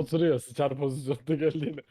oturuyor sıçar pozisyonda geldiğini.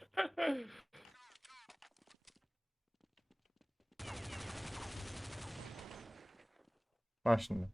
Bak şimdi.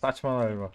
Saçmalama bir bak.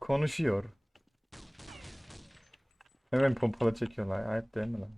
Konuşuyor. Hemen pompalı çekiyorlar. Ayıp değil mi lan?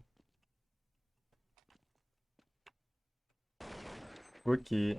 Cookie.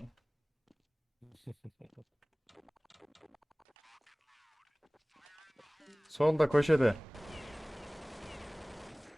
Solda köşede.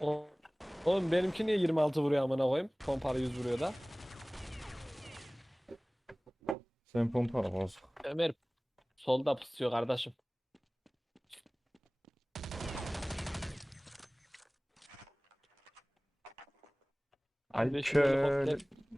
O- Oğlum benimki niye 26 vuruyor amına koyayım? Pompalı 100 vuruyor da. Sen pompalı bozuk. Ömer solda pusuyor kardeşim. Ay kör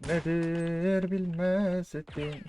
nedir bilmez ettin.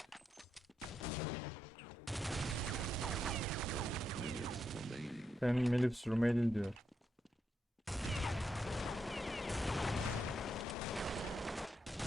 Ben Melif Sürmeli diyor.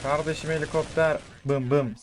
Kardeşim helikopter. Bım bım.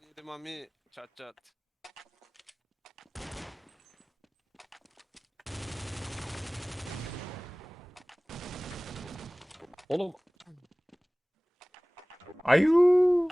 Yedi mami çat çat. Oğlum Ayu.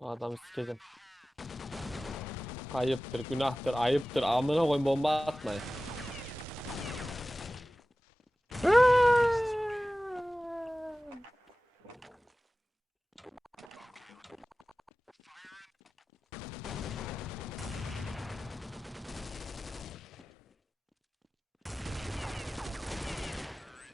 adamı sikeceğim. Ayıptır, günahtır, ayıptır. Amına koyayım bomba atmayın.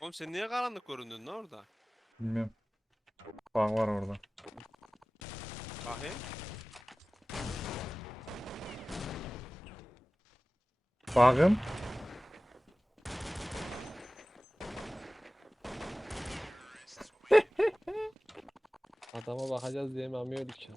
Oğlum sen niye karanlık göründün lan orada? Bilmiyorum. Bak var orada. Bakayım. Bakım. Adama bakacağız diye mamıyorduk ya.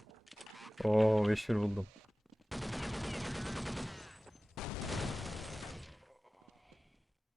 Oo beşir buldum.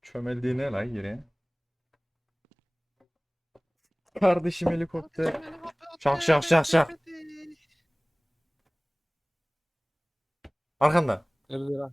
Çömeldiği ne lan yere? Kardeşim helikopter. Şak şak şak şak. Arkanda. Lan?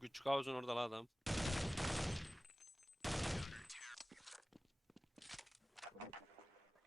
Küçük havuzun orada lan adam.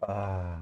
Aa,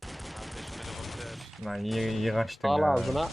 Kardeşim helikopter. lan iyi, iyi kaçtın Al ha. ağzına.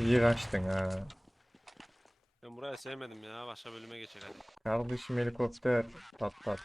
İyi kaçtın ha. Burayı sevmedim ya. Başka bölüme geçelim. Kardeşim helikopter. Pat pat.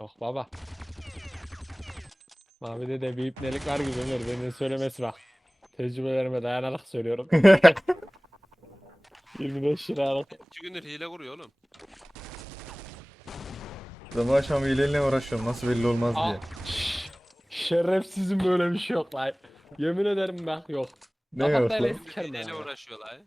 Yok baba. Mavide de bir ipnelik var gibi Ömer. Benden söylemesi bak. Tecrübelerime dayanarak söylüyorum. 25 liralık. İki gündür hile kuruyor oğlum. Sabah akşam hileyle uğraşıyorum. Nasıl belli olmaz Aa, diye. şş, Şerefsizin böyle bir şey yok lan. Yemin ederim bak yok. Ne yok lan? ya. uğraşıyorlar.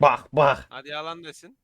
Bak bak. Hadi yalan desin.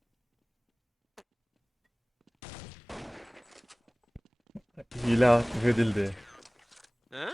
Hile aktif edildi. He?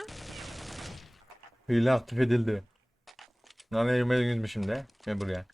Hile aktif edildi. Nane yemeğe mi şimdi? Gel buraya.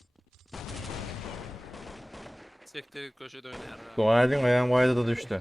Sekterik köşede oynar. Dua edin ayağım kaydı da düştü.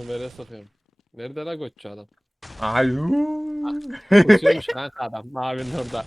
Ömer'e satıyorum. Nerede la götçü adam? Ayu. Kusuyormuş kanka adam. Mavinin orada.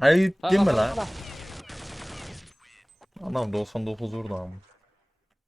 Ay Ha, değil mi lan? ha. Anam 99 vurdu ama.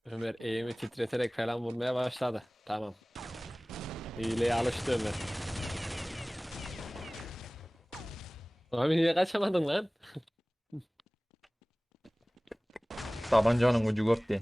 Ömer eğimi titreterek falan vurmaya başladı. Tamam. Hileye alıştı Ömer. Abi niye kaçamadın lan? Tabancanın ucu koptu.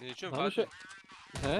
Ne içiyorsun Abi Fatih? şu... He?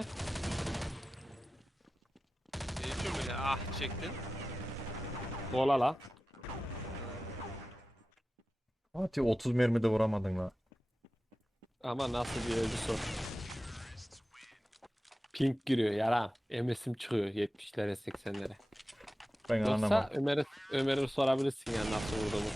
Ne içiyorsun böyle? Ah çektin. Mola la. Fatih 30 mermide vuramadın la. Ama nasıl bir öldü sor. Pink giriyor yaram. MS'im çıkıyor 70'lere 80'lere. Ben Yoksa anlamadım. Ömer'e Ömer'e sorabilirsin ya nasıl vurduğumu.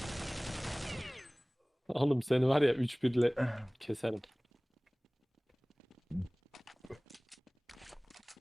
Oğlum seni var ya 3-1'le keserim.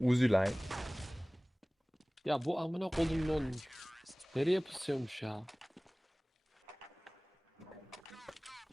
Uzi lan. Ya bu amına kodum lan. Nereye pusuyormuş ya?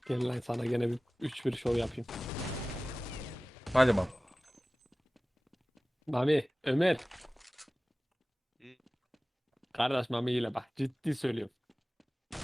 Gel lan sana gene bir 3-1 şov yapayım. Hadi bak. Mami, Ömer. Kardeş Mami ile bak ciddi söylüyorum.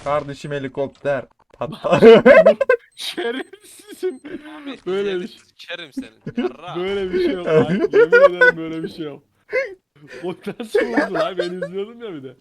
Kardeşim helikopter. Patlar. Şerefsizim. Abi, Böyle bir şey. Sikerim seni. Yarra. Böyle bir şey yok lan. Yemin ederim böyle bir şey yok. O nasıl vurdu lan? Ben izliyordum ya bir de.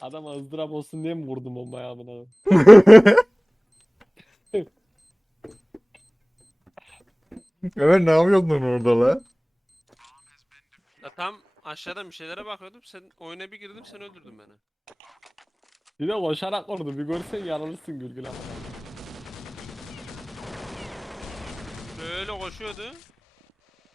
Adam ızdırap olsun diye mi vurdum bombayı amına? Ömer ne yapıyordun orada lan? Ya tam aşağıdan bir şeylere bakıyordum. Sen oyuna bir girdim sen öldürdün beni. Bir de koşarak vurdu. Bir görsen yanılırsın Gülgül amına. Böyle koşuyordu.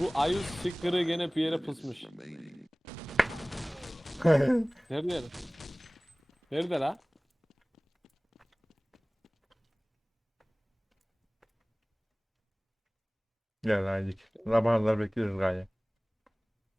Bu Ayus sticker'ı gene bir yere pusmuş. Nerede yeri? Nerede la? Gel hadi. Sabahlar bekleriz gaye.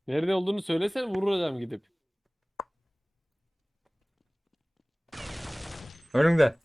Nerede olduğunu söylesen vuracağım gidip. Önümde.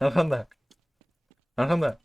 Arkanda. Arkanda.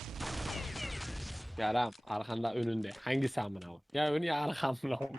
Yaram arkanda önünde. Hangisi amına o? Ya önü ya arkamda. o.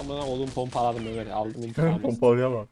Amına oğlum pompaladım Ömer. Aldım intikamı. Pompalıya bak.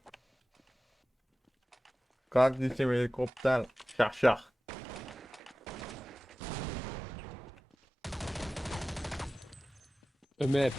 Kardeşim helikopter. Şah şah. Ömer.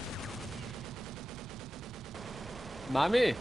Mami.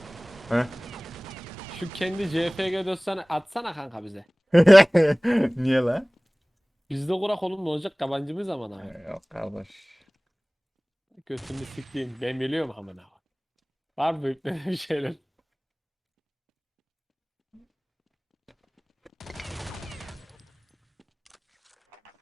He? Şu kendi CFG dosyasını atsana kanka bize. Niye lan? Bizde kurak oğlum ne olacak yabancımız zaman abi. Ee, Yok kardeş. Götünü siktiğim. Ben biliyorum amına. Var mı böyle bir şeyler?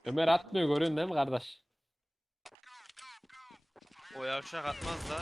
Ömer atmıyor görüyorsun değil mi kardeş? O yavşak atmaz da.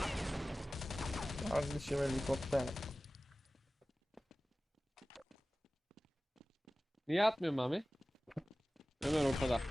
Kardeşim helikopter. Niye atmıyor Mami? Ömer ortada.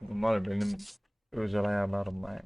Bunlar benim özel ayarlarım lan.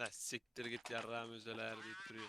La siktir git yarrağım özel ayar deyip duruyor.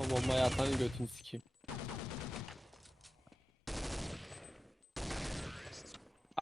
O bombayı atanın götünü sikeyim.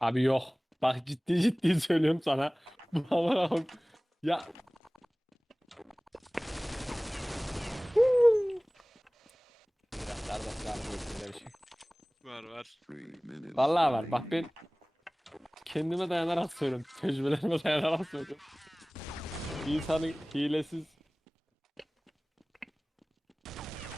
Abi yok. Bak ciddi ciddi söylüyorum sana. Bu koyayım. Ya Biraz kardeş var mı böyle bir şey? Var. Vallahi var. Bak ben kendime dayanarak söylüyorum. Tecrübelerime dayanarak söylüyorum. İnsanın hilesiz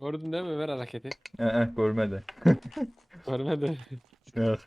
Gördün değil mi Ömer hareketi? Ee, görmedi. Görmedi. Yok.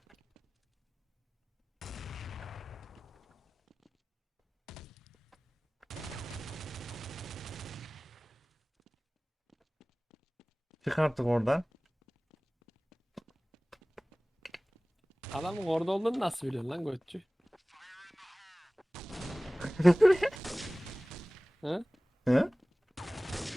Çık artık oradan. Adamın orada olduğunu nasıl biliyorsun lan Götçü? Hı? He?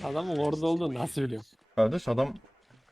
Adamın orada olduğunu nasıl biliyorsun? Kardeş adam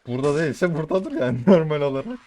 burada değilse buradadır yani normal olarak.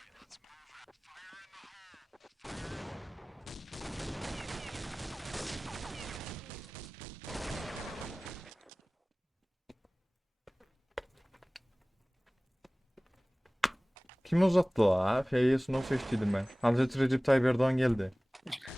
Kim uzattı la? F'ye sınav seçtiydim ben. Hazreti Recep Tayyip Erdoğan geldi.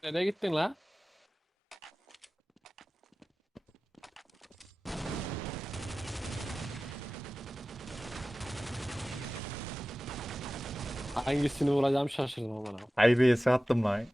Nereye gittin la? Hangisini vuracağım şaşırdım ama. Hayriye attım lan.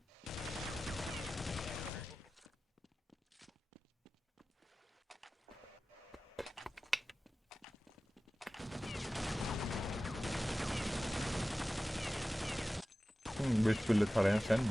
Hmm, beş birle tarayan sen mi?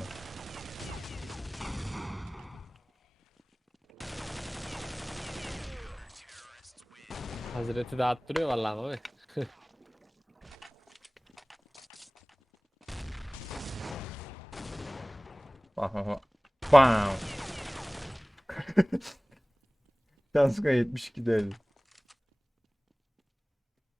Hazreti dağıttırıyor vallahi abi. Bak bak. Bam. Şansına 72 değil.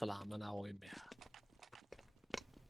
Nasıl amına koyayım ya.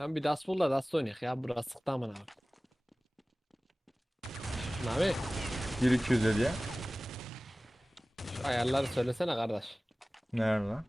Ben bir das bul da das oynayak ya burası sıktı amına koyayım. Abi 1250 ya. şu ayarları söylesene kardeş. Nerede lan?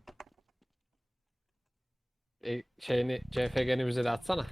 E, şeyini CFG'ni bize de atsana.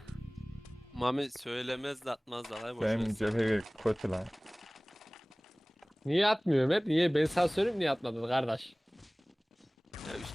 Mami söylemez de atmaz da. Boş Benim ver. cephe kötü lan. Niye atmıyor Ömer? Niye? Ben sana söyleyeyim niye atmadın kardeş.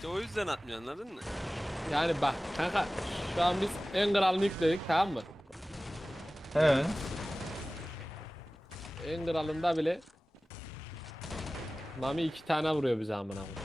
İşte o yüzden atmıyor anladın mı? Yani bak kanka şu an biz en kralını yükledik tamam mı? He. En kralında bile Mami iki tane vuruyor bize amına koyayım.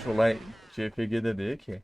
Hiç olay CPG'de değil ki.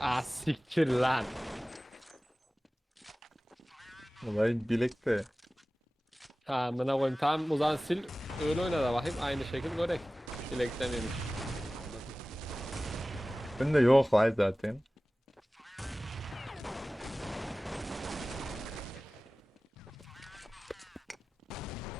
Ah siktir lan. Olay bilekte. Ha amına koyayım tamam o zaman sil öyle oyna da bakayım aynı şekil görek. Bilekten yemiş. Bende yok lan zaten.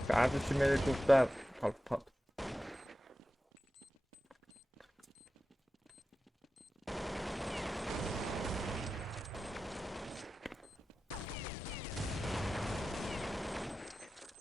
Kardeşim helikopter. Pat pat.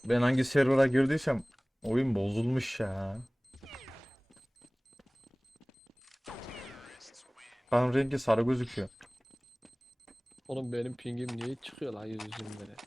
Ben hangi server'a girdiysem oyun bozulmuş ya. Kan rengi sarı gözüküyor. Oğlum benim pingim niye çıkıyor lan 120'lere?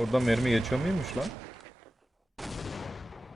Orada mermi geçiyor muymuş lan?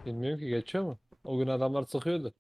Bilmiyorum ki geçiyor mu? O gün adamlar sıkıyordu.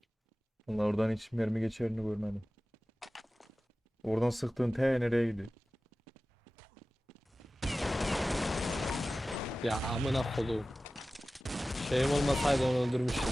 Vallahi oradan hiç mermi geçerini görmedim. Oradan sıktığın T nereye gidiyor? Ya amına koduğum. Şeyim olmasaydı onu öldürmüştüm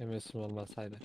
ya. MS'im olmasaydı.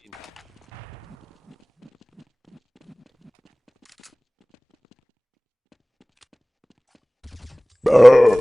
Ömer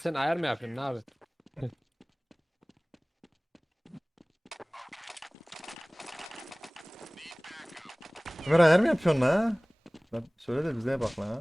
sen ayar mı yapıyorsun ne abi? Ömer ayar mı yapıyorsun la? Lan söyle de bize bak la.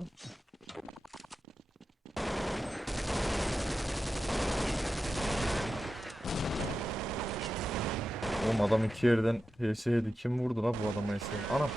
Oğlum adam iki yerden HS yedi. Kim vurdu la bu adama HS? Anam.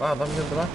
Lan adam geldi lan.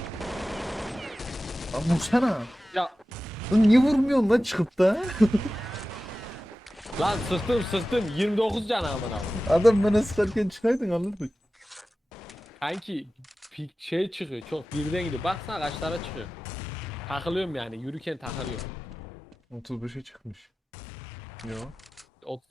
Lan vursana. Ya Lan niye vurmuyorsun lan çıkıp da? lan sıktım sıktım 29 can amına. Adam bana sıkarken çıkaydın anladık. Kanki pi- şey çıkıyor çok birden gidiyor. Baksana kaçlara çıkıyor. Takılıyorum yani yürürken takılıyorum. 35'e çıkmış. Yo.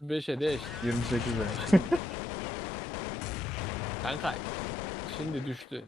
35'e de işte. 28'e. Kanka şimdi düştü.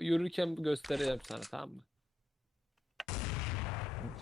Yürürken göstereceğim sana tamam mı?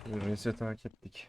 Reset hak ettik.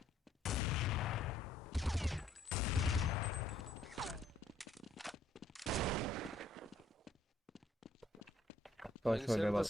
Takip Aynı öyle bak. serverdasın.